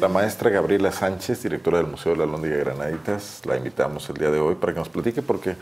La maestra Gabriela Sánchez, directora del Museo de la Lóndiga Granaditas, la invitamos el día de hoy para que nos platique porque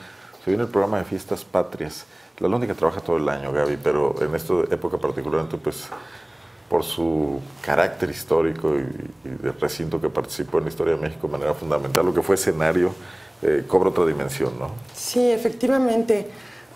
se viene el programa de fiestas patrias. La Lóndiga trabaja todo el año, Gaby, pero en esta época particularmente, pues por su carácter histórico y, y del recinto que participó en la historia de México de manera fundamental, lo que fue escenario, eh, cobra otra dimensión, ¿no? Sí, efectivamente.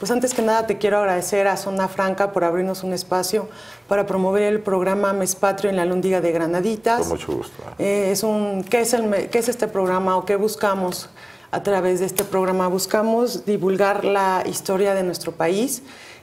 Pues antes que nada te quiero agradecer a Zona Franca por abrirnos un espacio para promover el programa Mes Patrio en la Lóndiga de Granaditas. Con mucho gusto. Eh, es un, ¿qué, es el, ¿Qué es este programa o qué buscamos a través de este programa? Buscamos divulgar la historia de nuestro país,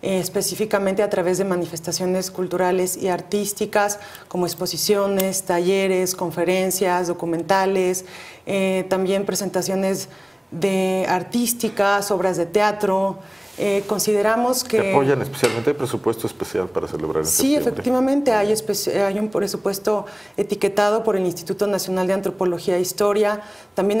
eh, específicamente a través de manifestaciones culturales y artísticas como exposiciones, talleres, conferencias, documentales, eh, también presentaciones de artísticas, obras de teatro, eh, consideramos que... apoyan especialmente el presupuesto especial para celebrar en Sí, efectivamente, hay, hay, un presupuesto etiquetado por el Instituto Nacional de Antropología e Historia. También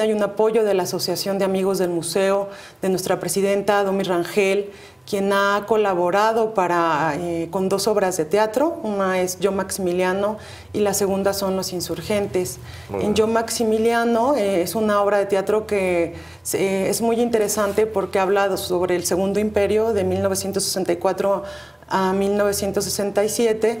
hay un apoyo de la Asociación de Amigos del Museo, de nuestra presidenta, Domi Rangel, quien ha colaborado para, eh, con dos obras de teatro. Una es Yo Maximiliano y la segunda son Los Insurgentes. en Yo Maximiliano eh, es una obra de teatro que eh, es muy interesante porque habla sobre el Segundo Imperio de 1964 a 1967.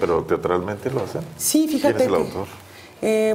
¿Pero teatralmente lo hacen? Sí, fíjate. ¿Quién es el autor?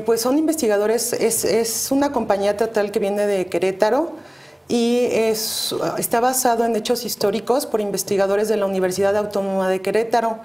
pues son investigadores, es, es una compañía teatral que viene de Querétaro y es, está basado en hechos históricos por investigadores de la Universidad Autónoma de Querétaro.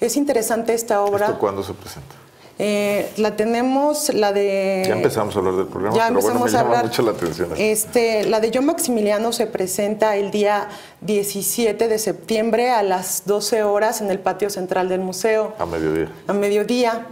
Es interesante esta obra. ¿Esto cuándo se presenta? Eh, la tenemos, la de... Ya empezamos a hablar del programa, ya pero bueno, me a llama hablar. mucho la atención. Este, la de Yo Maximiliano se presenta el día 17 de septiembre a las 12 horas en el patio central del museo. A mediodía. A mediodía.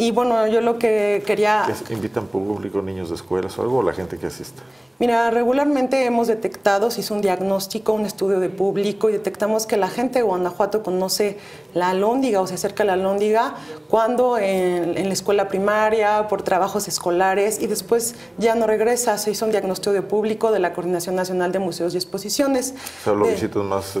Y bueno, yo lo que quería... ¿Invitan público, niños de escuelas o algo, o la gente que asiste? Mira, regularmente hemos detectado, se hizo un diagnóstico, un estudio de público y detectamos que la gente de Guanajuato conoce la alóndiga o se acerca a la alóndiga cuando en, en, la escuela primaria, por trabajos escolares y después ya no regresa. Se hizo un diagnóstico de público de la Coordinación Nacional de Museos y Exposiciones. O sea, lo de, visitan más eh,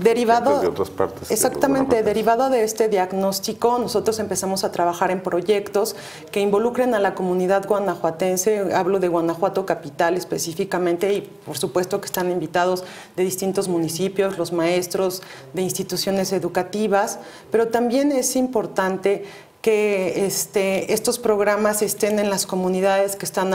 derivado, de otras partes. Exactamente, de derivado de este diagnóstico, nosotros empezamos a trabajar en proyectos que involucren a la comunidad guanajuatense, hablo de Guanajuato Capital específicamente y por supuesto que están invitados de distintos municipios, los maestros de instituciones educativas, pero también es importante que este, estos programas estén en las comunidades que están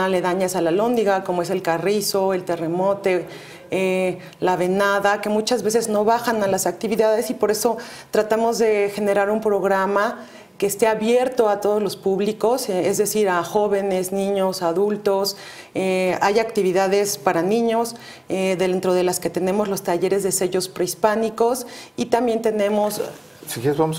aledañas a la Lóndiga, como es el Carrizo, el Terremote, eh, la Venada, que muchas veces no bajan a las actividades y por eso tratamos de generar un programa que esté abierto a todos los públicos, eh, es decir, a jóvenes, niños, adultos. Eh, hay actividades para niños, eh, dentro de las que tenemos los talleres de sellos prehispánicos y también tenemos... Si quieres, vamos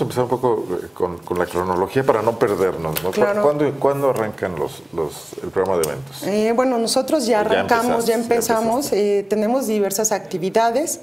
a empezar un poco con, con la cronología para no perdernos. ¿no? Claro. ¿Cuándo, ¿Cuándo, arrancan los, los, el programa de eventos? bueno, nosotros ya arrancamos, ya, empezamos, ya empezamos tenemos diversas actividades.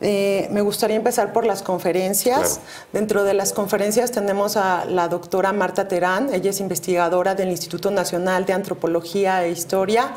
Eh, me gustaría empezar por las conferencias. Claro. Dentro de las conferencias tenemos a la doctora Marta Terán, ella es investigadora del Instituto Nacional de Antropología e Historia.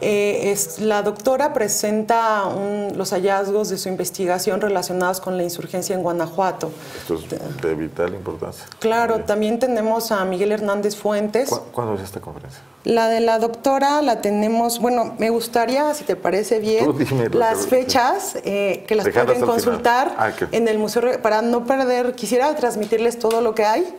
Eh, es, la doctora presenta un, los hallazgos de su investigación relacionados con la insurgencia en Guanajuato. Esto es de vital importancia. Claro, también tenemos a Miguel Hernández Fuentes. ¿Cu ¿Cuándo es esta conferencia? La de la doctora la tenemos, bueno, me gustaría, si te parece bien, las fechas eh, que las pueden consultar ah, okay. en el museo para no perder. Quisiera transmitirles todo lo que hay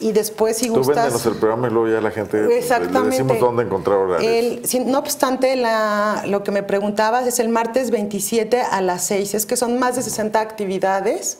y después si Tú gustas. véndenos el programa y luego ya la gente Exactamente. le decimos dónde encontrar horarios. El, no obstante, la, lo que me preguntabas es el martes 27 a las 6. Es que son más de 60 actividades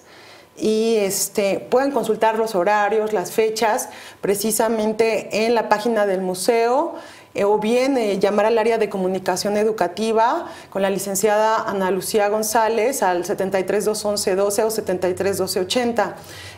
y este, pueden consultar los horarios, las fechas, precisamente en la página del museo. Eh, o bien eh, llamar al área de comunicación educativa con la licenciada Ana Lucía González al 7321112 o 7321280.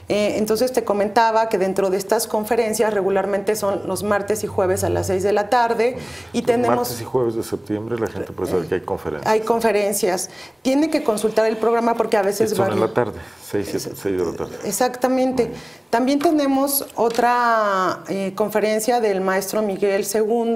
Eh, entonces te comentaba que dentro de estas conferencias regularmente son los martes y jueves a las 6 de la tarde y tenemos... Martes y jueves de septiembre la gente puede saber que hay conferencias. Hay conferencias. Tiene que consultar el programa porque a veces... Son en la tarde, 6, 6 de la tarde. Exactamente. También tenemos otra eh, conferencia del maestro Miguel II,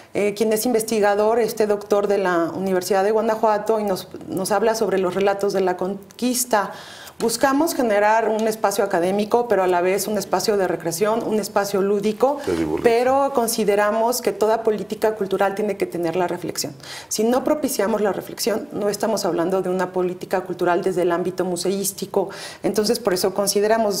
eh, quien es investigador, este doctor de la Universidad de Guanajuato, y nos, nos habla sobre los relatos de la conquista. Buscamos generar un espacio académico, pero a la vez un espacio de recreación, un espacio lúdico, pero consideramos que toda política cultural tiene que tener la reflexión. Si no propiciamos la reflexión, no estamos hablando de una política cultural desde el ámbito museístico. Entonces, por eso consideramos,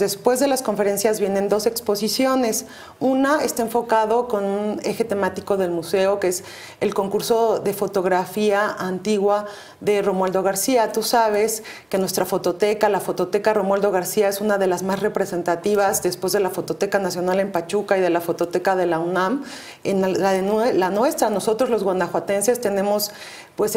después de las conferencias vienen dos exposiciones. Una está enfocado con un eje temático del museo, que es el concurso de fotografía antigua de Romualdo García. Tú sabes que nuestra fototeca, la Fototeca Romualdo García es una de las más representativas después de la Fototeca Nacional en Pachuca y de la Fototeca de la UNAM. En la, la nuestra, nosotros los guanajuatenses tenemos pues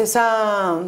esa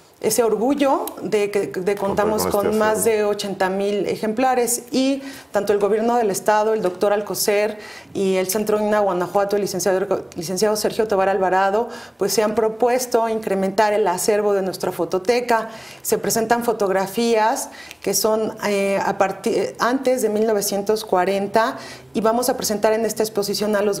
ese orgullo de que de contamos con, este más de 80 mil ejemplares y tanto el gobierno del estado, el doctor Alcocer y el Centro INA Guanajuato, el licenciado, licenciado Sergio Tobar Alvarado, pues se han propuesto incrementar el acervo de nuestra fototeca. Se presentan fotografías que son eh, a partir, antes de 1940 y vamos a presentar en esta exposición a los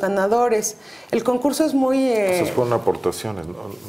ganadores. El concurso es muy... Eh, Esas fueron aportaciones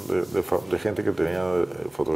de, gente que tenía eh,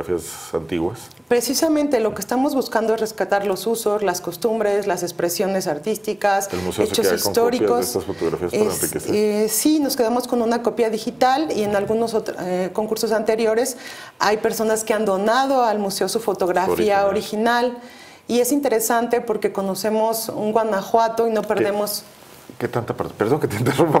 fotografías antiguas. Precisamente lo que estamos buscando es rescatar los usos, las costumbres, las expresiones artísticas, hechos históricos. de estas fotografías. Eh, sí, nos quedamos con una copia digital y en algunos eh, concursos anteriores hay personas que han donado al museo su fotografía original y es interesante porque conocemos un Guanajuato y no perdemos... ¿Qué, tanta Perdón que te interrumpa,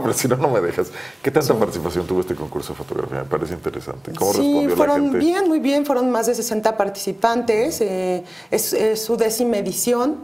pero si no, no me dejas. ¿Qué tanta participación tuvo este concurso de fotografía? Me parece interesante. ¿Cómo sí, fueron bien, muy bien. Fueron más de 60 participantes. Eh, es, su décima edición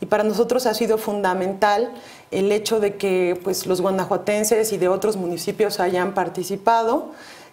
y para nosotros ha sido fundamental el hecho de que pues, los guanajuatenses y de otros municipios hayan participado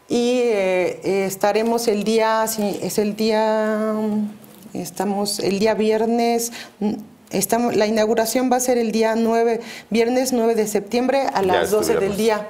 y eh, estaremos el día, sí, es el día Estamos el día viernes, estamos, la inauguración va a ser el día 9, viernes 9 de septiembre a las 12 del día.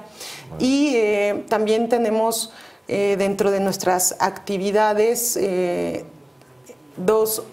Y eh, también tenemos eh, dentro de nuestras actividades eh, dos,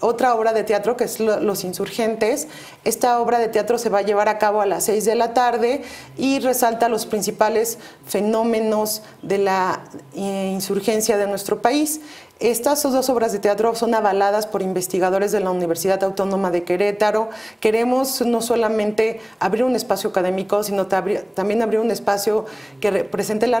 otra obra de teatro que es Los Insurgentes. Esta obra de teatro se va a llevar a cabo a las 6 de la tarde y resalta los principales fenómenos de la insurgencia de nuestro país. Estas dos obras de teatro son avaladas por investigadores de la Universidad Autónoma de Querétaro. Queremos no solamente abrir un espacio académico, sino también abrir un espacio que represente la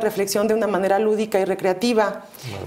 reflexión de una manera lúdica y recreativa.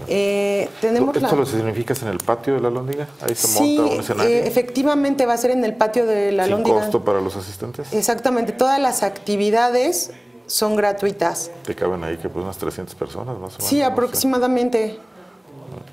Eh, tenemos ¿Esto lo significas en el patio de la Lóndiga? Ahí se un escenario. Eh, efectivamente va a ser en el patio de la ¿Sin costo para los asistentes? Exactamente. Todas las actividades son gratuitas. ¿Te caben ahí que pues unas 300 personas más o menos? Sí, aproximadamente.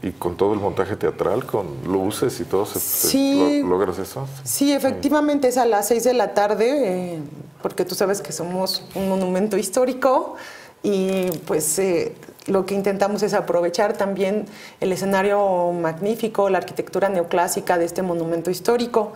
Y con todo el montaje teatral, con luces y todo, sí, ¿logras eso? Sí, efectivamente es a las 6 de la tarde, eh, porque tú sabes que somos un monumento histórico y pues eh, lo que intentamos es aprovechar también el escenario magnífico, la arquitectura neoclásica de este monumento histórico.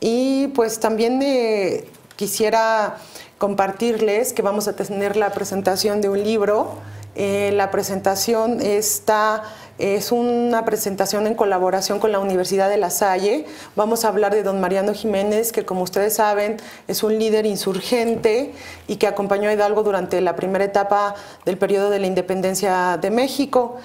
Y pues también eh, quisiera compartirles que vamos a tener la presentación de un libro. La presentación está es una presentación en colaboración con la Universidad de La Salle. Vamos a hablar de don Mariano Jiménez, que como ustedes saben es un líder insurgente y que acompañó a Hidalgo durante la primera etapa del periodo de la independencia de México.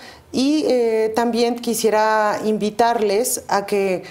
Y eh, también quisiera invitarles a que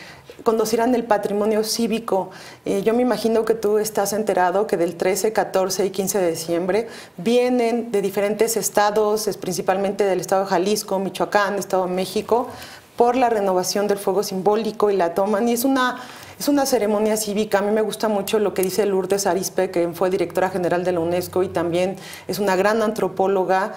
conocieran el patrimonio cívico. Eh, yo me imagino que tú estás enterado que del 13, 14 y 15 de diciembre vienen de diferentes estados, es principalmente del estado de Jalisco, Michoacán, estado de México, por la renovación del fuego simbólico y la toman. Y es una es una ceremonia cívica. A mí me gusta mucho lo que dice Lourdes Arispe, que fue directora general de la UNESCO y también es una gran antropóloga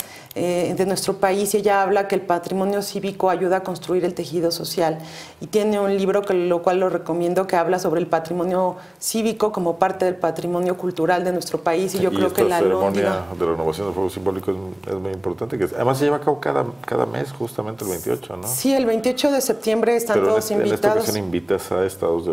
eh, de nuestro país. Y ella habla que el patrimonio cívico ayuda a construir el tejido social. Y tiene un libro, que, lo cual lo recomiendo, que habla sobre el patrimonio cívico como parte del patrimonio cultural de nuestro país. Y yo creo que la ceremonia de renovación del fuego simbólico es, muy importante. Que además se lleva a cabo cada, cada mes, justamente el 28, ¿no? Sí, el 28 de septiembre están todos invitados. En esta ocasión invitas a estados de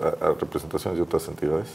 a, representaciones de otras entidades?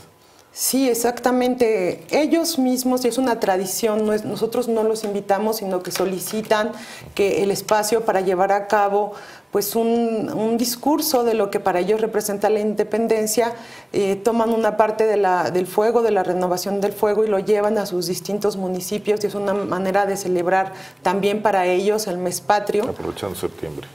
Sí, exactamente. Ellos mismos, y es una tradición, nosotros no los invitamos, sino que solicitan que el espacio para llevar a cabo pues un, discurso de lo que para ellos representa la independencia, eh, toman una parte de la, del fuego, de la renovación del fuego y lo llevan a sus distintos municipios y es una manera de celebrar también para ellos el mes patrio. Aprovechando septiembre.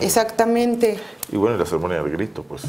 Exactamente. Y bueno, la ceremonia del grito, pues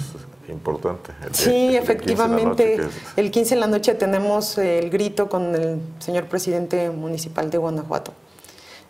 importante. sí, efectivamente. El 15 en la noche tenemos el grito con el señor presidente municipal de Guanajuato.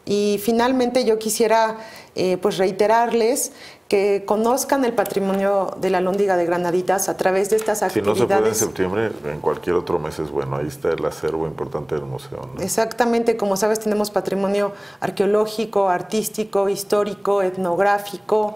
Y finalmente yo quisiera eh, pues reiterarles que conozcan el patrimonio de la Lóndiga de Granaditas a través de estas actividades. Si no se puede en septiembre, en cualquier otro mes es bueno. Ahí está el acervo importante del museo. Exactamente, como sabes tenemos patrimonio arqueológico, artístico, histórico, etnográfico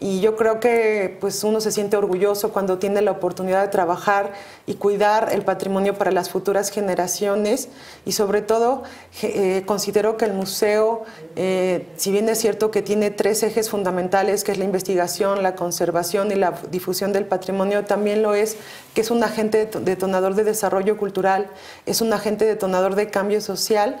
y yo creo que pues uno se siente orgulloso cuando tiene la oportunidad de trabajar y cuidar el patrimonio para las futuras generaciones y sobre todo eh, considero que el museo, eh, si bien es cierto que tiene tres ejes fundamentales, que es la investigación, la conservación y la difusión del patrimonio, también lo es que es un agente detonador de desarrollo cultural, es un agente detonador de cambio social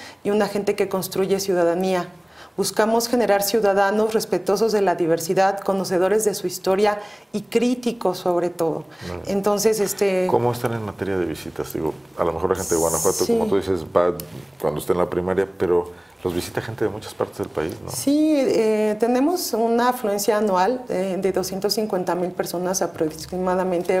y un agente que construye ciudadanía. Buscamos generar ciudadanos respetuosos de la diversidad, conocedores de su historia y críticos sobre todo. Entonces, este... ¿Cómo están en materia de visitas? Digo, a lo mejor la gente de Guanajuato, como tú dices, va cuando esté en la primaria, pero los visita gente de muchas partes del país, ¿no? Sí, eh, tenemos una afluencia anual de, de 250 mil personas aproximadamente,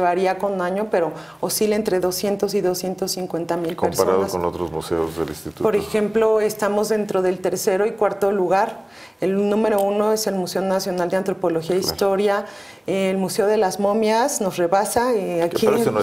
varía con año, pero oscila entre 200 y 250 mil personas. Comparado con otros museos del instituto. Por ejemplo, estamos dentro del tercero y cuarto lugar. El número uno es el Museo Nacional de Antropología e Historia. El Museo de las Momias nos rebasa. Y aquí... Pero eso no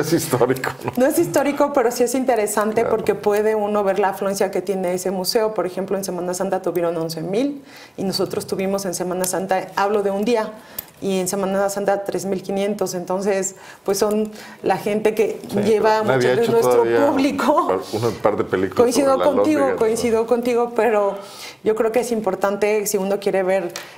es, histórico. ¿no? es histórico, pero sí es interesante porque puede uno ver la afluencia que tiene ese museo. Por ejemplo, en Semana Santa tuvieron 11 mil y nosotros tuvimos en Semana Santa, hablo de un día, y en Semana Santa 3.500. Entonces, pues son la gente que lleva mucho de nuestro público. Un par de películas. Coincido contigo, coincido contigo, pero yo creo que es importante si uno quiere ver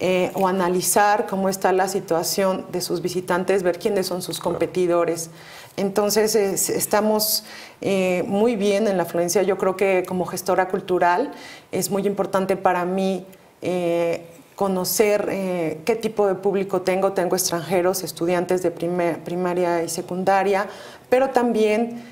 eh, o analizar cómo está la situación de sus visitantes, ver quiénes son sus competidores. Entonces, estamos eh, muy bien en la afluencia. Yo creo que como gestora cultural es muy importante para mí eh, conocer eh, qué tipo de público tengo. Tengo extranjeros, estudiantes de primaria y secundaria, pero también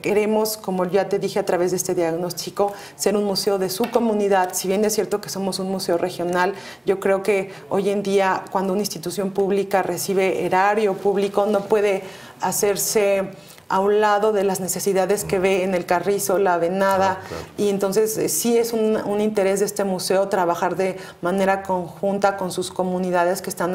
queremos, como ya te dije a través de este diagnóstico, ser un museo de su comunidad. Si bien es cierto que somos un museo regional, yo creo que hoy en día cuando una institución pública recibe erario público no puede hacerse a un lado de las necesidades que ve en el Carrizo, la Venada, ah, y entonces eh, sí es un, interés de este museo trabajar de manera conjunta con sus comunidades que están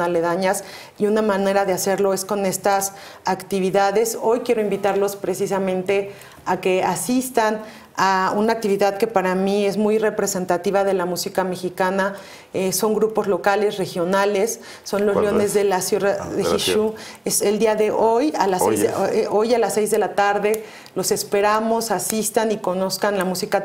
aledañas y una manera de hacerlo es con estas actividades. Hoy quiero invitarlos precisamente a que asistan a una actividad que para mí es muy representativa de la música mexicana. Eh, son grupos locales, regionales, son los Leones de la Sierra ah, de Jishú. Es el día de hoy a las hoy, eh, hoy a las 6 de la tarde. Los esperamos, asistan y conozcan la música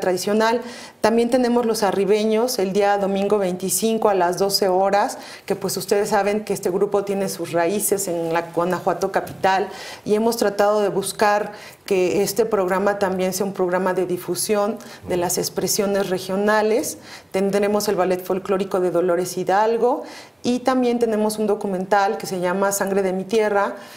tradicional. También tenemos los arribeños el día domingo 25 a las 12 horas, que pues ustedes saben que este grupo tiene sus raíces en la Guanajuato capital y hemos tratado de buscar que este programa también sea un programa de difusión de las expresiones regionales. Tendremos el ballet folclórico de Dolores Hidalgo y también tenemos un documental que se llama Sangre de mi tierra,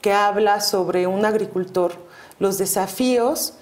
que habla sobre un agricultor los desafíos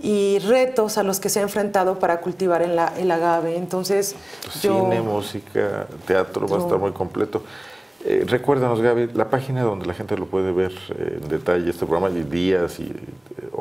y retos a los que se ha enfrentado para cultivar el, el agave. Entonces, Cine, música, teatro, va a estar muy completo. Eh, recuérdanos, Gaby, la página donde la gente lo puede ver eh, en detalle, este programa, y días y eh,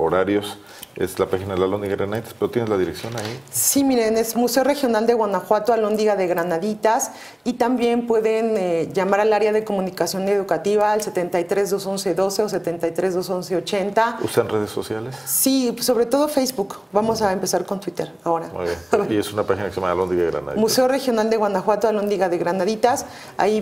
horarios, es la página de la Alóndiga de Granaditas, pero tienes la dirección ahí. Sí, miren, es Museo Regional de Guanajuato, Alóndiga de Granaditas, y también pueden llamar al área de comunicación educativa al 73 211 12 o 73 211 80. ¿Usan redes sociales? Sí, sobre todo Facebook. Vamos a empezar con Twitter ahora. Muy bien. Y es una página que se llama Alóndiga de Granaditas. Museo Regional de Guanajuato, Alóndiga de Granaditas. Ahí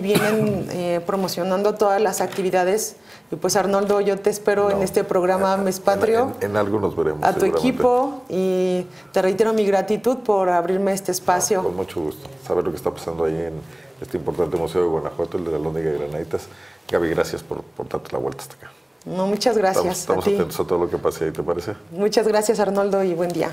vienen eh, promocionando todas las actividades. Y pues Arnoldo, yo te espero en este programa Mes Patrio. En, algo nos veremos. A tu equipo y te reitero mi gratitud por abrirme este espacio. con mucho gusto. Saber lo que está pasando ahí en este importante museo de Guanajuato, el de la Lóndiga de Granaditas. Gaby, gracias por, por darte la vuelta hasta acá. No, muchas gracias. Estamos, atentos a todo lo que pase ahí, ¿te parece? Muchas gracias, Arnoldo, y buen día.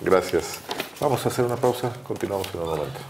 Gracias. Vamos a hacer una pausa. Continuamos en un momento.